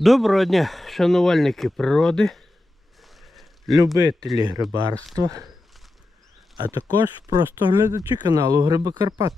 Доброго дня, шанувальники природи, любителі грибарства, а також просто глядачі каналу Гриби Карпат.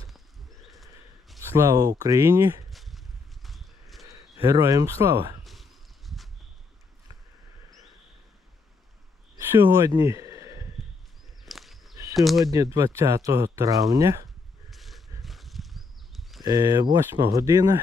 Слава Україні! Героям слава! Сьогодні, сьогодні 20 травня, е, 8 година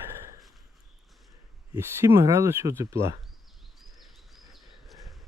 і 7 градусів тепла.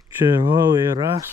Черговий раз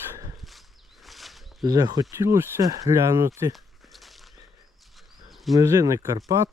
захотілося глянути низини Карпат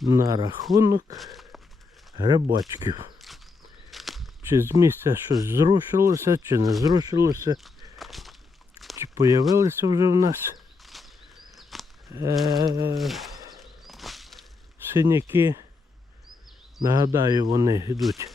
на рахунок грибочків. Чи з місця щось зрушилося, чи не зрушилося, чи появилися вже в нас е- синяки. Нагадаю, вони йдуть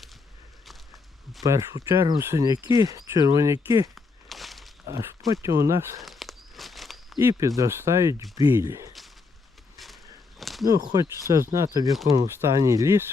в першу чергу синяки, червоняки, аж потім у нас і підростають білі. Ну, хочеться знати в якому стані ліс.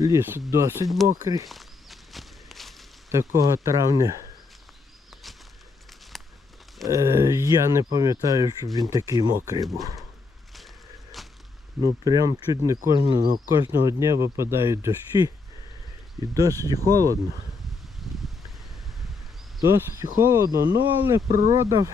Ліс досить мокрий. Такого травня е, я не пам'ятаю, щоб він такий мокрий був. Ну прям чуть не кожного, кожного дня випадають дощі і досить холодно. Досить холодно, ну але природа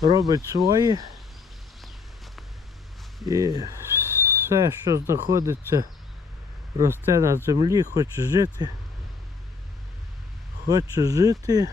робить своє. І все, що знаходиться, росте на землі, хоче жити. Хоче жити.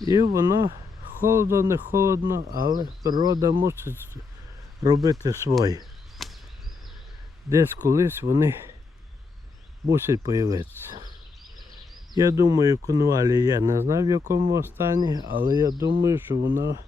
І воно холодно, не холодно, але природа мусить робити своє. Десь колись вони мусять появитися. Я думаю, конвалі я не знаю в якому стані, але я думаю, що воно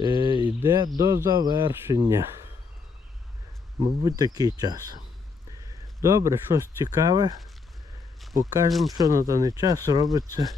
е, йде до завершення. Мабуть, такий час. Добре, щось цікаве. Покажемо, що на даний час робиться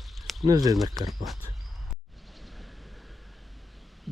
в низинах Карпат.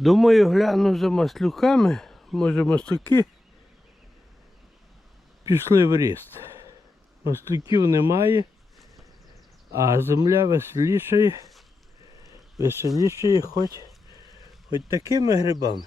Думаю, гляну за маслюками, може маслюки пішли в ріст. Маслюків немає, а земля веселішає, веселішає хоч, хоч такими грибами.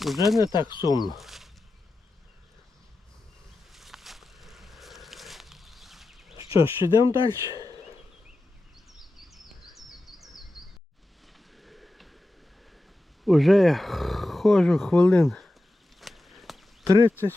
Вже не так сумно. Що ж, йдемо далі. Уже я ходжу хвилин 30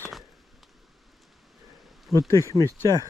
по тих місцях,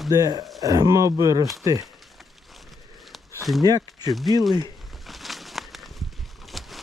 де е, мав би рости синяк чи білий,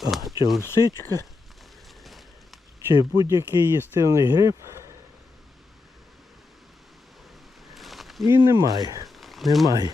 о, чи лисичка, чи будь-який їстивний гриб. І немає, немає.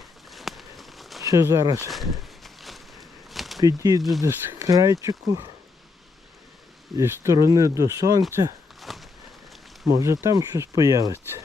Що зараз підійду десь крайчику зі сторони до сонця. Може там щось появиться.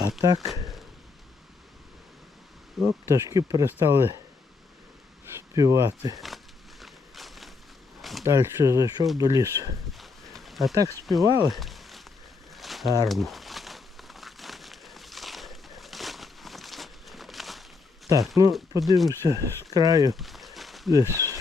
А так о, пташки перестали співати. Далі зайшов до лісу. А так співали гарно. Так, ну подивимося з краю десь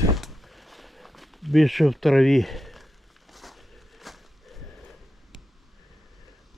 більше в траві.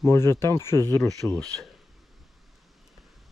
Може там щось зрушилося.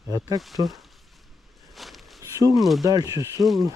А так то сумно, далі сумно.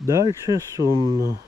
Далі сумно.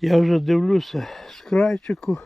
Я вже дивлюся з крайчику.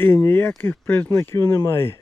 І ніяких признаків немає.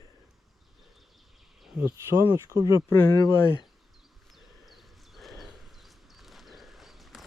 От сонечко вже пригріває.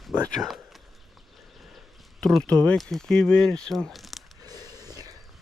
Бачу. Трутовик, який виріс.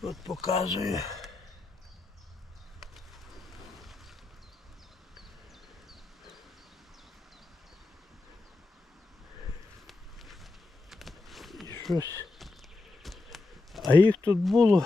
От показує. І щось. А їх тут було.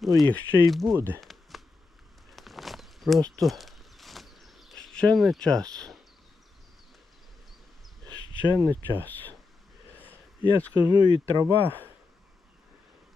Ну їх ще й буде. Просто ще не час. Ще не час. Я скажу, і трава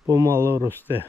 помало росте.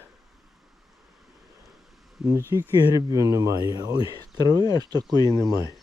Не тільки грибів немає, але трави аж такої немає.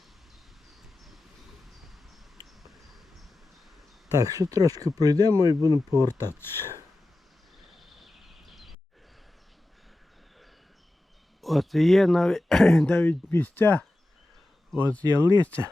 Так, ще трошки пройдемо і будемо повертатися. От є навіть, навіть місця, от є листя,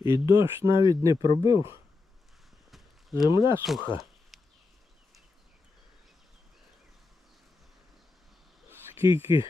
і дощ навіть не пробив. Земля суха. Скільки,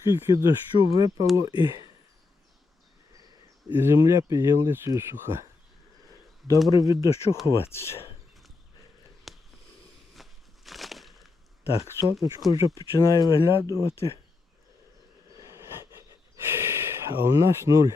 скільки дощу випало і, і земля під ялицею суха. Добре від дощу ховатися. Так, сонечко вже починає виглядувати. А у нас нуль.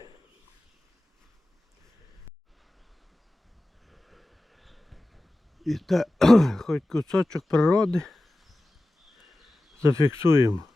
І так, хоч кусочок природи зафіксуємо.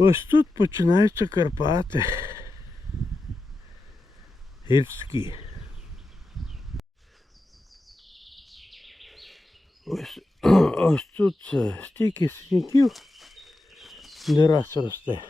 Ось тут починаються Карпати. Гірські. Ось, ось тут е, стільки сніків не раз росте.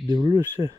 Дивлюся.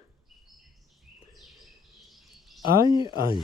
Ані, ані.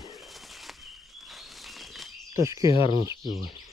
Пташки гарно співають.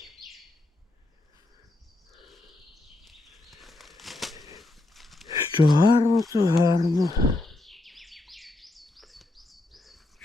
Що гарно, то гарно.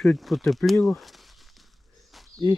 Чуть потепліло і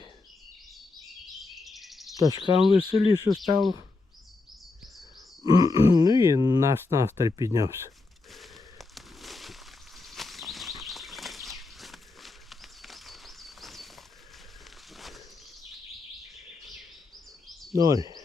пташкам веселіше стало. Ну і нас настрій піднявся. Ноль.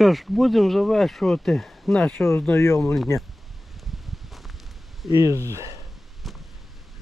Що ж, будемо завершувати наше ознайомлення із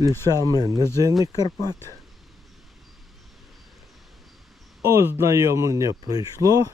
лісами низини Карпат. Ознайомлення пройшло.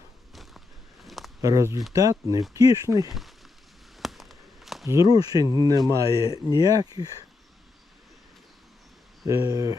Результат невтішний. Зрушень немає ніяких. Е,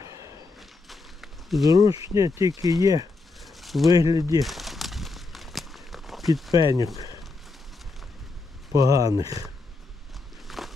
зрушення тільки є в вигляді підпеньок поганих.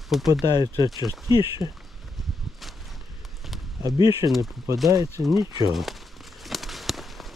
Попадаються частіше, а більше не попадається нічого.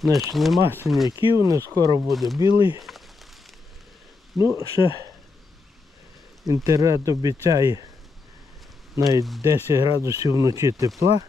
Значить нема синяків, не скоро буде білий. Ну, ще інтернет обіцяє навіть 10 градусів вночі тепла.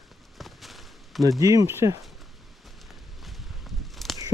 Надіємося,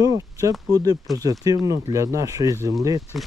що це буде позитивно для нашої землиці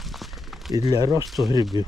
і для росту грибів.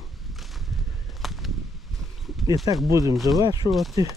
І так будемо завершувати.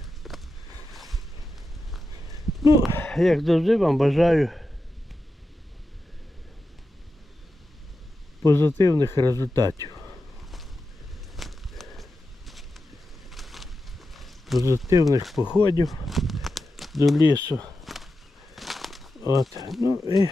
Ну, як завжди вам бажаю позитивних результатів. Позитивних походів до лісу. От, ну і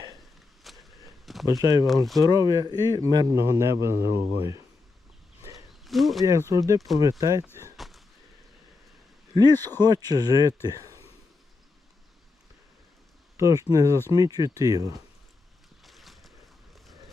бажаю вам здоров'я і мирного неба над головою. Ну, як завжди пам'ятайте, ліс хоче жити. Тож не засмічуйте його.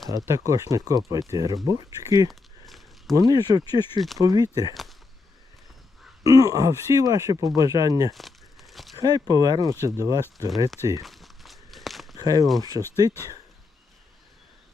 А також не копайте грибочки. Вони ж очищують повітря. Ну, а всі ваші побажання хай повернуться до вас Туреції. Хай вам щастить.